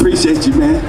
appreciate you, man.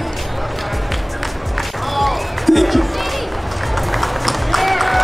Thank you.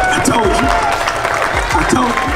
I told you. I told you.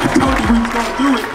I told you we was gonna do it.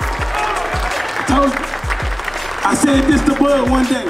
I told you. I said this to Bud one day.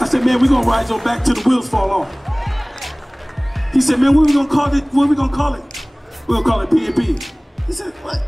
I said, man, we gonna ride your back till the wheels fall off. He said, man, what we gonna call it? What we gonna call it? we gonna call it B&B. He said, what?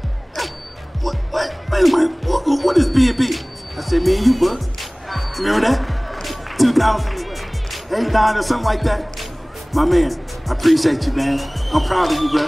What? What? Wait a minute. What, what is B&B? I said, me and you, Bud. Remember that? 2008, 9 or something like that? My man, I appreciate you, man. I'm proud of you, bro.